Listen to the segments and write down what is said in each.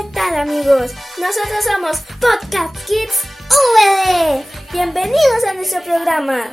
¿Qué tal amigos? Nosotros somos Podcast Kids VD. Bienvenidos a nuestro programa.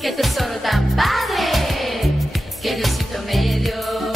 ¡Qué tesoro tan padre! ¡Qué Diosito me dio!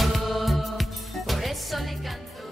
Por eso le canto.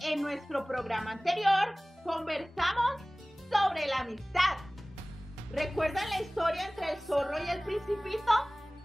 En nuestro programa anterior conversamos sobre la amistad. ¿Recuerdan la historia entre el zorro y el principito?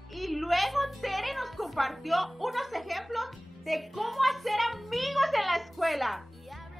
Y luego Tere nos compartió unos ejemplos de cómo hacer amigos en la escuela.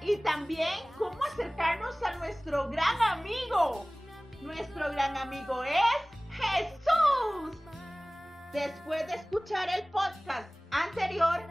Y también cómo acercarnos a nuestro gran amigo. Nuestro gran amigo es Jesús. Después de escuchar el podcast anterior,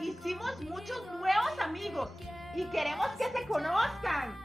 hicimos muchos nuevos amigos y queremos que se conozcan.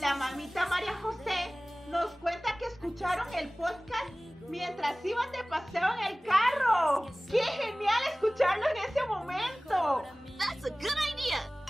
La mamita María José nos cuenta que escucharon el podcast mientras iban de paseo en el carro. ¡Qué genial escucharlo en ese momento! That's a good idea.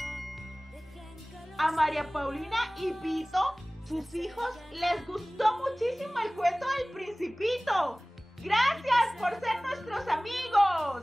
A María Paulina y Vito, sus hijos, les gustó muchísimo el cuento del principito. Gracias por ser nuestros amigos.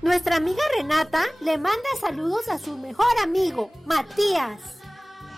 Nuestra amiga Renata le manda saludos a su mejor amigo, Matías.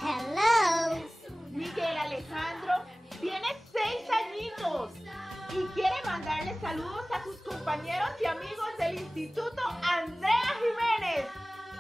Hello. Tiene seis añitos y quiere mandarle saludos a sus compañeros y amigos del Instituto Andrea Jiménez,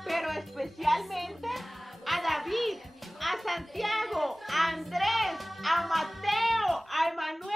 pero especialmente a David, a Santiago, a Andrés, a Mateo, a Emanuel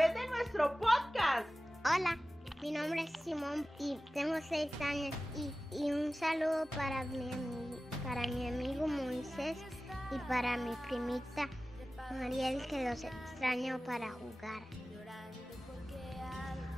través de nuestro podcast. Hola, mi nombre es Simón y tengo seis años y, y un saludo para mi, para mi amigo Moisés y para mi primita Mariel que los extraño para jugar.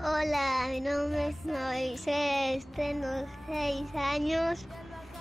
Hola, mi nombre es Moisés, tengo seis años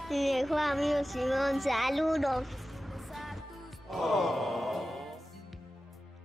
y mi amigo Simón, saludos.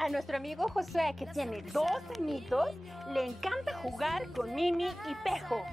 A nuestro amigo Josué, que tiene dos añitos, le encanta jugar con Mimi y Pejo,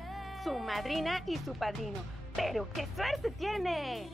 su madrina y su padrino. ¡Pero qué suerte tiene!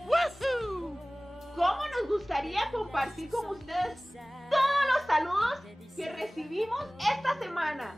¿Cómo nos gustaría compartir con ustedes todos los saludos que recibimos esta semana?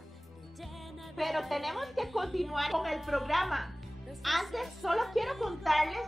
Pero tenemos que continuar con el programa. Antes solo quiero contarles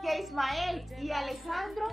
que Ismael y Alejandro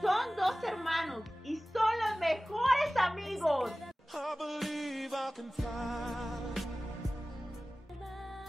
son dos hermanos y son los mejores amigos.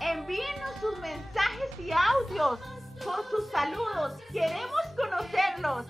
Envíenos sus mensajes y audios con sus saludos. Queremos conocerlos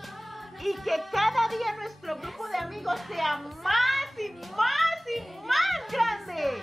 y que cada día nuestro grupo de amigos sea más y más y más grande.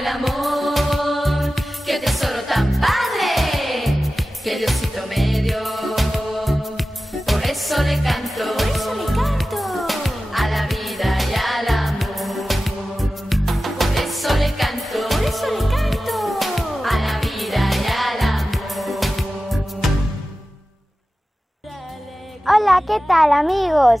¿Qué tal amigos?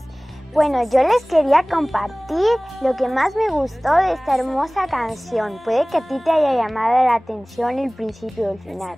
Bueno, yo les quería compartir lo que más me gustó de esta hermosa canción. Puede que a ti te haya llamado la atención el principio y el final.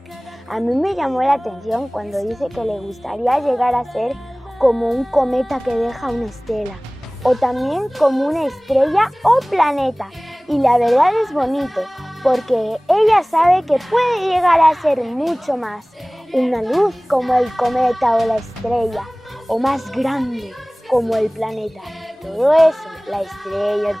A mí me llamó la atención cuando dice que le gustaría llegar a ser como un cometa que deja una estela. O también como una estrella o planeta. Y la verdad es bonito, porque ella sabe que puede llegar a ser mucho más. Una luz como el cometa o la estrella o más grande como el planeta. Todo eso, la estrella, el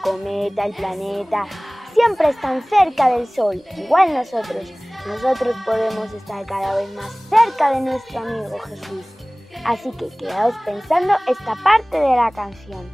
cometa, el planeta, siempre están cerca del Sol, igual nosotros. Nosotros podemos estar cada vez más cerca de nuestro amigo Jesús. Así que quedaos pensando esta parte de la canción.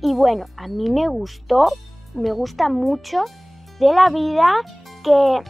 Y bueno, a mí me gustó, me gusta mucho de la vida que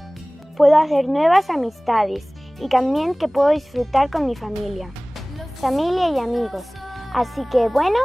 puedo hacer nuevas amistades y también que puedo disfrutar con mi familia familia y amigos. Así que bueno,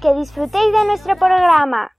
que disfrutéis de nuestro programa.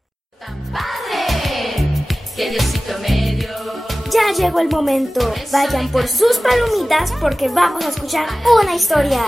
Ya llegó el momento. Vayan por sus palomitas porque vamos a escuchar una historia.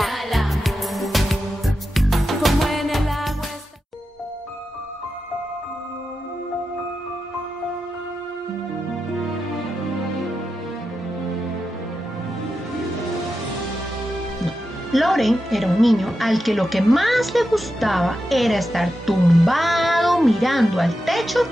Loren era un niño al que lo que más le gustaba era estar tumbado mirando al techo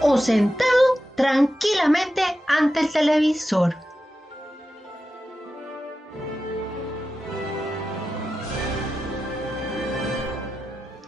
o sentado tranquilamente ante el televisor.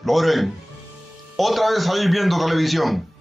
Loren, otra vez ahí viendo televisión.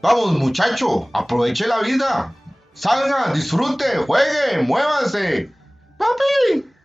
Vamos, muchacho, aproveche la vida. Salga, disfrute, juegue, muévase. Papi,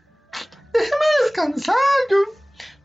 déjame descansar. Yo,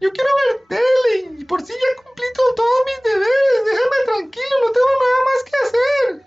yo quiero ver tele y por si ya cumplí todos mis deberes. Déjame tranquilo, no tengo nada más que hacer.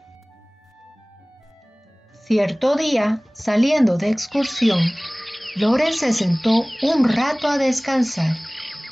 Cierto día, saliendo de excursión, Loren se sentó un rato a descansar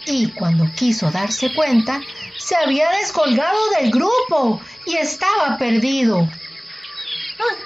y cuando quiso darse cuenta, se había descolgado del grupo y estaba perdido. Ay,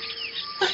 ay,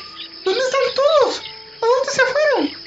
¿Dónde están todos? ¿A dónde se fueron?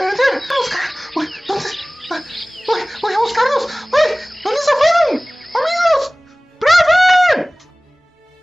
A a buscar. Voy, a buscarlos. Ay, ¿Dónde se fueron? Amigos, profe.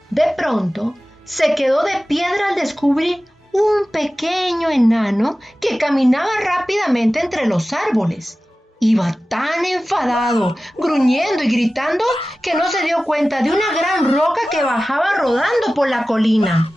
De pronto, se quedó de piedra al descubrir un pequeño enano que caminaba rápidamente entre los árboles. Iba tan enfadado, gruñendo y gritando, que no se dio cuenta de una gran roca que bajaba rodando por la colina.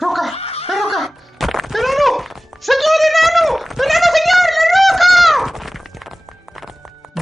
Roca, roca. ¡Enano! ¡Señor enano! ¡Enano, señor! ¡La roca!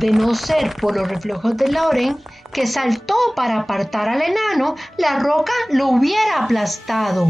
De no ser por los reflejos de Lauren, que saltó para apartar al enano, la roca lo hubiera aplastado.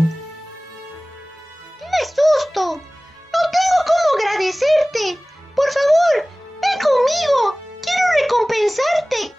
¡Qué susto! No tengo cómo agradecerte. Por favor, ven conmigo. Quiero recompensarte.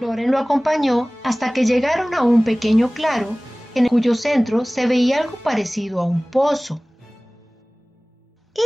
Loren lo acompañó hasta que llegaron a un pequeño claro, en cuyo centro se veía algo parecido a un pozo.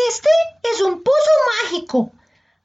Este es un pozo mágico.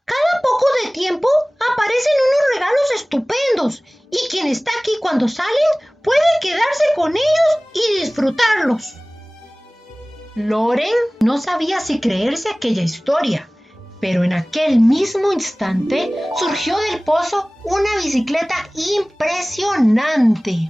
Cada poco de tiempo aparecen unos regalos estupendos y quien está aquí cuando salen puede quedarse con ellos y disfrutarlos. Loren no sabía si creerse aquella historia, Pero en aquel mismo instante surgió del pozo una bicicleta impresionante.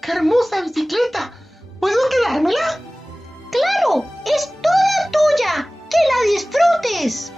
¡Qué hermosa bicicleta! ¿Puedo quedármela? ¡Claro! ¡Es toda tuya! ¡Que la disfrutes!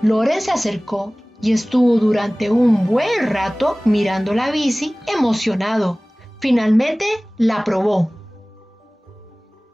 Loren se acercó y estuvo durante un buen rato mirando la bici emocionado. Finalmente la probó.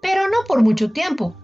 Pero no por mucho tiempo,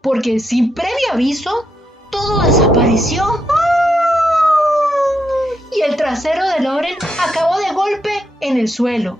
porque sin previo aviso todo desapareció. Y el trasero de Loren acabó de golpe en el suelo.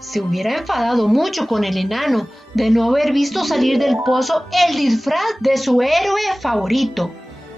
Se hubiera enfadado mucho con el enano de no haber visto salir del pozo el disfraz de su héroe favorito,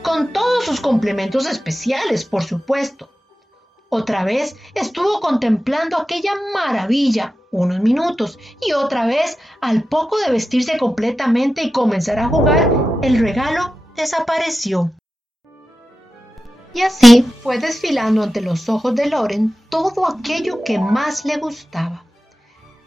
con todos sus complementos especiales, por supuesto. Otra vez estuvo contemplando aquella maravilla unos minutos y otra vez, al poco de vestirse completamente y comenzar a jugar, el regalo desapareció. Y así fue desfilando ante los ojos de Loren todo aquello que más le gustaba.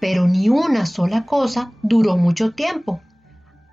Pero ni una sola cosa duró mucho tiempo.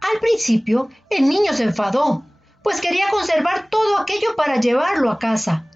Al principio, el niño se enfadó, pues quería conservar todo aquello para llevarlo a casa.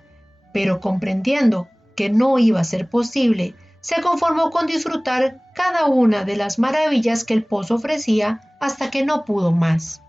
Pero comprendiendo que no iba a ser posible, se conformó con disfrutar cada una de las maravillas que el pozo ofrecía hasta que no pudo más.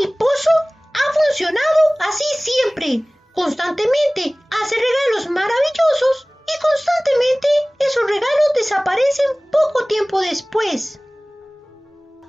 El pozo ha funcionado así siempre. Constantemente hace regalos maravillosos y constantemente esos regalos desaparecen poco tiempo después.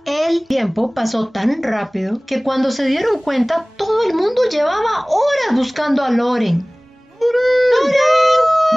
El tiempo pasó tan rápido que cuando se dieron cuenta todo el mundo llevaba horas buscando a Loren.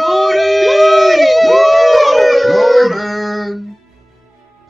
¡Loren!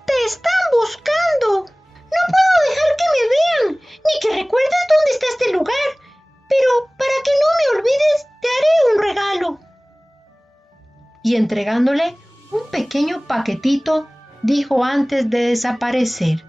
¡Te están buscando! No puedo dejar que me vean, ni que recuerdes dónde está este lugar. Pero para que no me Y entregándole un pequeño paquetito, dijo antes de desaparecer.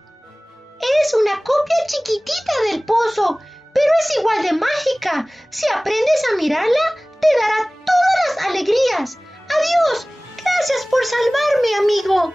Es una copia chiquitita del pozo, pero es igual de mágica. Si aprendes a mirarla, te dará todas las alegrías. Adiós. Gracias por salvarme, amigo.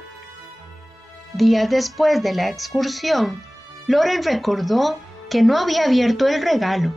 Días después de la excursión, Loren recordó que no había abierto el regalo.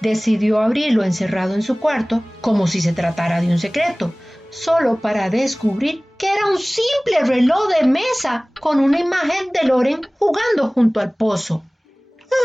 Decidió abrirlo encerrado en su cuarto como si se tratara de un secreto, solo para descubrir que era un simple reloj de mesa con una imagen de Loren jugando junto al pozo.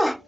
¡Ah!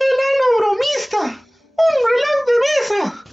¡Enano bromista! ¡Un reloj de mesa!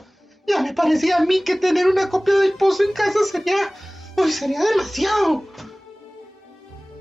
Ya me parecía a mí que tener una copia del pozo en casa sería... Uy, sería demasiado.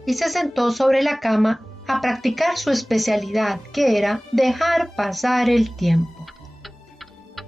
Y se sentó sobre la cama a practicar su especialidad, que era dejar pasar el tiempo.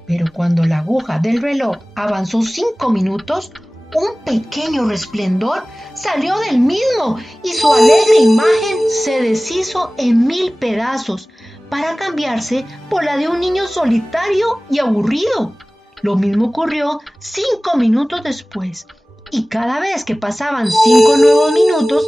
Pero cuando la aguja del reloj avanzó cinco minutos, un pequeño resplendor salió del mismo y su alegre imagen se deshizo en mil pedazos para cambiarse por la de un niño solitario y aburrido. Lo mismo ocurrió cinco minutos después, y cada vez que pasaban cinco nuevos minutos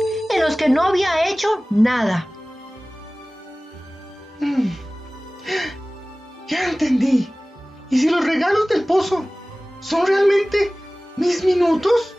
no había hecho nada. Mm. Ya entendí. ¿Y si los regalos del pozo son realmente mis minutos?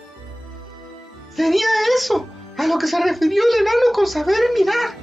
Sería eso a lo que se refirió el enano con saber mirar.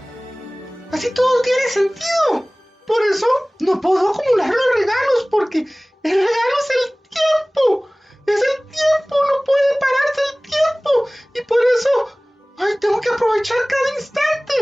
Así todo tiene sentido. Por eso no puedo acumular los regalos porque el regalo es el tiempo. Es el tiempo, no puede pararse el tiempo. Y por eso, ay, tengo que aprovechar cada instante.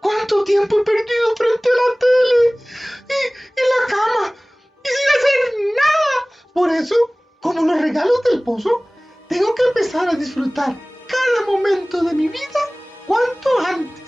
¿Cuánto tiempo he perdido frente a la tele? Y en la cama. Y sin hacer nada. Por eso, como los regalos del pozo, tengo que empezar a disfrutar cada momento de mi vida cuanto antes.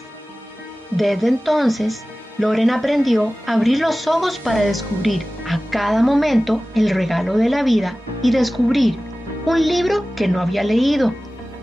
Desde entonces, Loren aprendió a abrir los ojos para descubrir a cada momento el regalo de la vida y descubrir un libro que no había leído,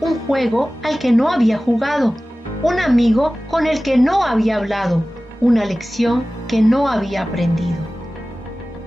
un juego al que no había jugado, un amigo con el que no había hablado, una lección que no había aprendido.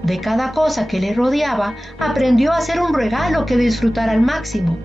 De cada cosa que le rodeaba, aprendió a hacer un regalo que disfrutara al máximo.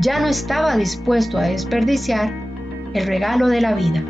Ya no estaba dispuesto a desperdiciar el regalo de la vida.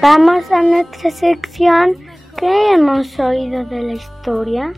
Vamos a nuestra sección que hemos oído de la historia.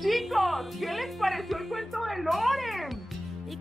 Chicos, ¿qué les pareció el cuento de Loren?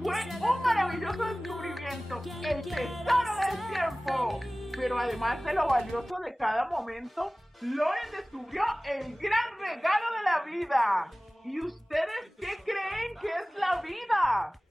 Fue un maravilloso descubrimiento, el tesoro del tiempo. Pero además de lo valioso de cada momento, Loren descubrió el gran regalo de la vida. ¿Y ustedes qué creen que es la vida?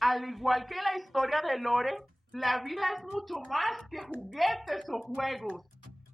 Al igual que la historia de Loren, la vida es mucho más que juguetes o juegos.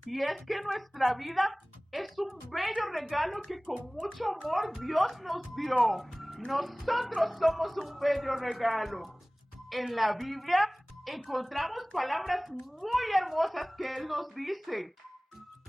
Y es que nuestra vida es un bello regalo que con mucho amor Dios nos dio. Nosotros somos un bello regalo. En la Biblia encontramos palabras muy hermosas que Él nos dice.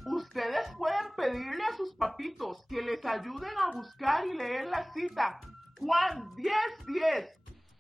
Ustedes pueden pedirle a sus papitos que les ayuden a buscar y leer la cita. Juan 10:10. 10.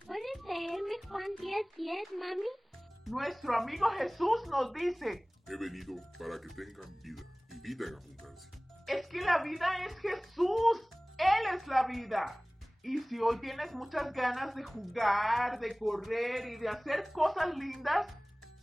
¿Puedes leerme Juan 10:10, mami? Nuestro amigo Jesús nos dice, He venido para que tengan vida y vida en abundancia. es que la vida es Jesús. Él es la vida. Y si hoy tienes muchas ganas de jugar, de correr y de hacer cosas lindas,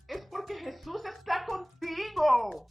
es porque Jesús está contigo.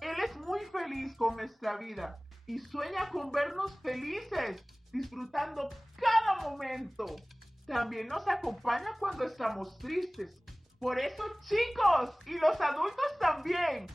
Él es muy feliz con nuestra vida y sueña con vernos felices, disfrutando cada momento. También nos acompaña cuando estamos tristes. Por eso, chicos, y los adultos también,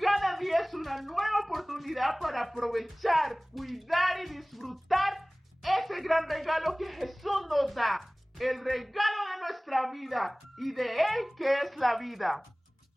cada día es una nueva oportunidad para aprovechar, cuidar y disfrutar ese gran regalo que Jesús nos da. El regalo de nuestra vida y de Él que es la vida.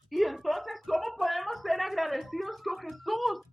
Y entonces, ¿cómo podemos ser agradecidos con Jesús?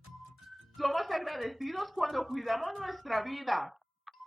Somos agradecidos cuando cuidamos nuestra vida,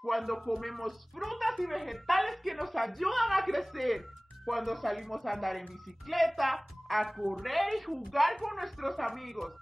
cuando comemos frutas y vegetales que nos ayudan a crecer, cuando salimos a andar en bicicleta, a correr y jugar con nuestros amigos.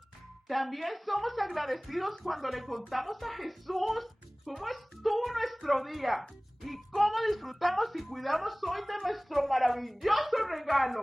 También somos agradecidos cuando le contamos a Jesús cómo estuvo nuestro día y cómo disfrutamos y cuidamos hoy de nuestro maravilloso regalo.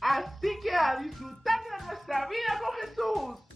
Así que a disfrutar de nuestra vida con Jesús.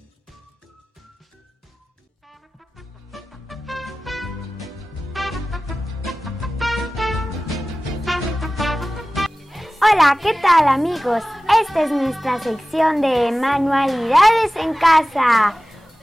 Hola, ¿qué tal amigos? Esta es nuestra sección de manualidades en casa.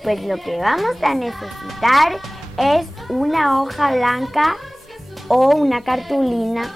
Pues lo que vamos a necesitar es una hoja blanca o una cartulina,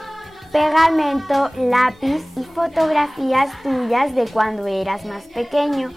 pegamento, lápiz y fotografías tuyas de cuando eras más pequeño.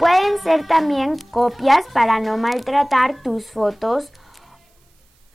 Pueden ser también copias para no maltratar tus fotos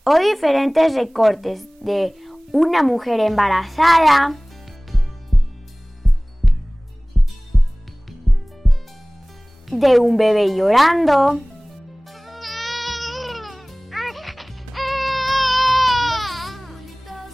o diferentes recortes de una mujer embarazada, de un bebé llorando,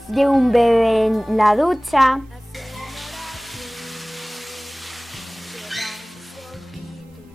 de un bebé en la ducha,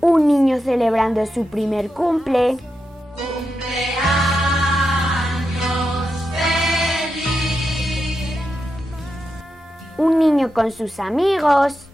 un niño celebrando su primer cumple, un niño con sus amigos,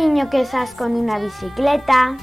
niño quizás con una bicicleta.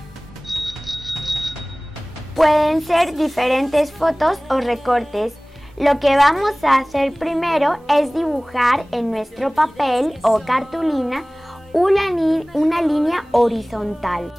Pueden ser diferentes fotos o recortes. Lo que vamos a hacer primero es dibujar en nuestro papel o cartulina una, una línea horizontal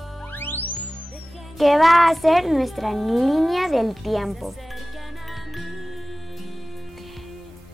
que va a ser nuestra línea del tiempo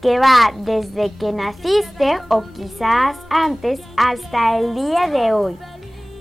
que va desde que naciste o quizás antes hasta el día de hoy.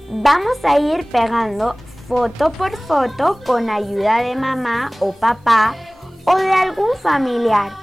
Vamos a ir pegando foto por foto con ayuda de mamá o papá o de algún familiar.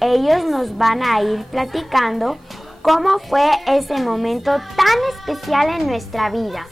Ellos nos van a ir platicando cómo fue ese momento tan especial en nuestra vida.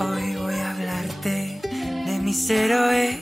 Hoy voy a hablarte de mis héroes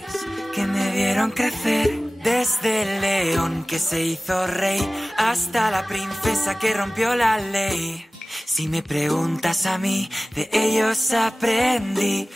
que me vieron crecer. Desde el león que se hizo rey hasta la princesa que rompió la ley. Si me preguntas a mí, de ellos aprendí.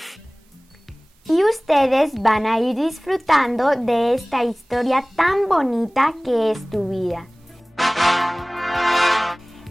Y ustedes van a ir disfrutando de esta historia tan bonita que es tu vida.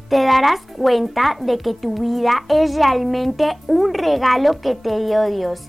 Te darás cuenta de que tu vida es realmente un regalo que te dio Dios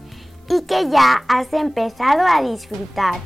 y que ya has empezado a disfrutar.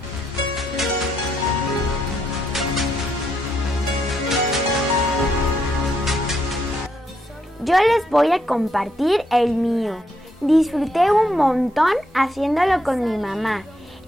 Yo les voy a compartir el mío. Disfruté un montón haciéndolo con mi mamá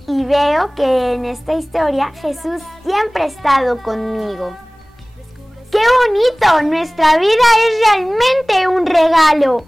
y veo que en esta historia Jesús siempre ha estado conmigo. ¡Qué bonito! Nuestra vida es realmente un regalo.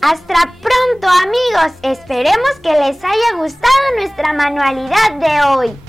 Hasta pronto amigos, esperemos que les haya gustado nuestra manualidad de hoy.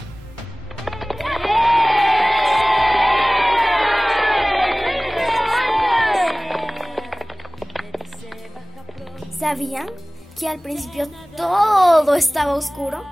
¿Sabían que al principio todo estaba oscuro?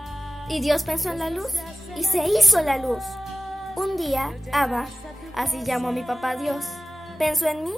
Y Dios pensó en la luz y se hizo la luz. Un día, Abba, así llamó a mi papá Dios, pensó en mí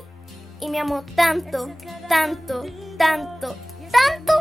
y me amó tanto, tanto, tanto, tanto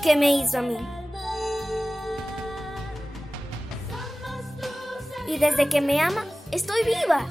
que me hizo a mí. Y desde que me ama, estoy viva.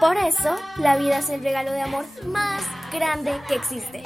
Por eso, la vida es el regalo de amor más grande que existe.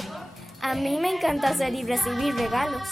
A mí me encanta hacer y recibir regalos,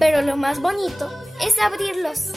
pero lo más bonito es abrirlos.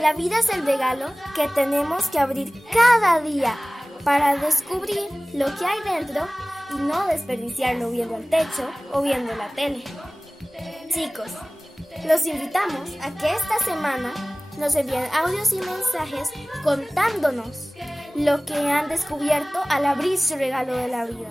La vida es el regalo que tenemos que abrir cada día para descubrir lo que hay dentro y no desperdiciarlo viendo el techo o viendo la tele. Chicos, los invitamos a que esta semana nos envíen audios y mensajes contándonos lo que han descubierto al abrir su regalo de la vida.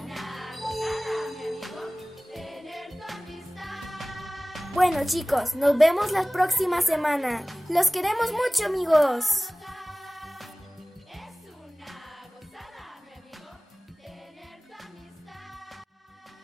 Bueno chicos, nos vemos la próxima semana. Los queremos mucho amigos.